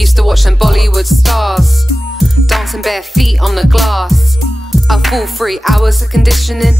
used to watch them Bollywood stars dancing bare feet on the glass. A full three hours of conditioning,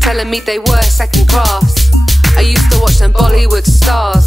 telling me they were second class. I used to watch them Bollywood stars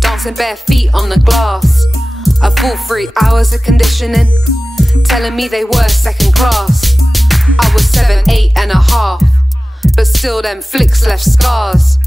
dancing bare feet on the glass. A full three hours of conditioning, telling me they were second class. I was seven, eight and a half, but still them flicks left scars.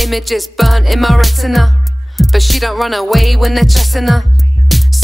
Images burnt in my retina, but she don't run away when they're chasing her.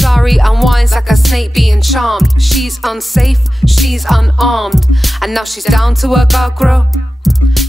Sari, unwinds like a snake being charmed. She's unsafe, she's unarmed, and now she's down to her gagro.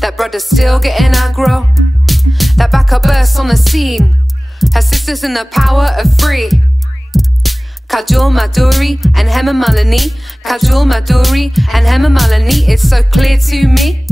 That brother's still getting aggro. That backup bursts on the scene. Her sister's in the power of three. Kajol Madhuri and Hema Malini. Kajol Madhuri and Hema Malini. It's so clear to me.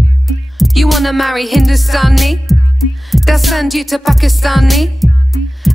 You wanna marry Hindustani? They'll send you to Pakistani,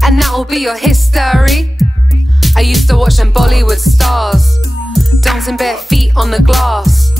and that'll be your history. I used to watch them Bollywood stars, dancing bare feet on the glass.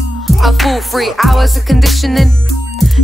A full three hours of conditioning,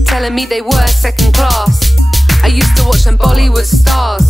telling me they were second class. I used to watch them Bollywood stars,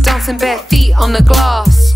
dancing bare feet on the glass.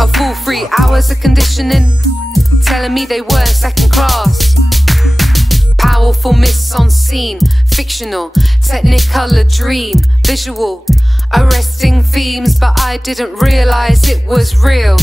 A full three hours of conditioning, telling me they were second class. Powerful mise-en-scène, fictional, technicolor dream, visual, arresting themes, but I didn't realize it was real.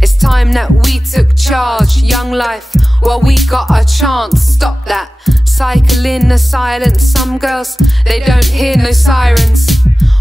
It's time that we took charge, young life, well, we got a chance. Stop that. Cycle in the silence. Some girls, they don't hear no sirens.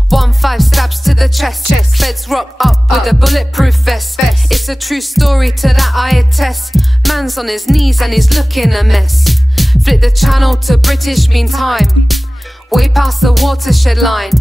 One five stabs to the chest, chest. Feds rock up with a bulletproof vest. It's a true story to that I attest. Man's on his knees and he's looking a mess. Flip the channel to British mean time. Way past the watershed line.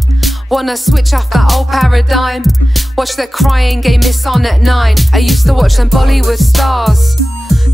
Wanna switch off that old paradigm. Watch the crying game miss on at nine. I used to watch them Bollywood stars.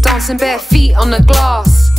Dancing bare feet on the glass.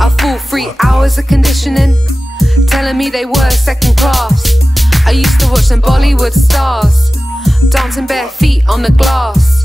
A full three hours of conditioning. Telling me they were second class. I used to watch them Bollywood stars. Dancing bare feet on the glass.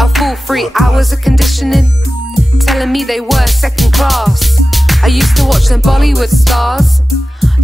A full three hours of conditioning. Telling me they were second class. I used to watch them Bollywood stars.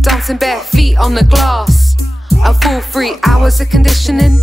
Dancing bare feet on the glass. A full three hours of conditioning.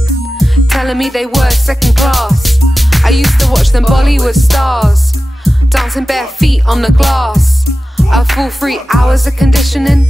Telling me they were second class. I used to watch them Bollywood stars. Dancing bare feet on the glass. A full three hours of conditioning.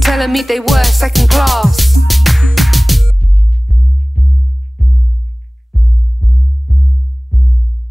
Telling me they were second class.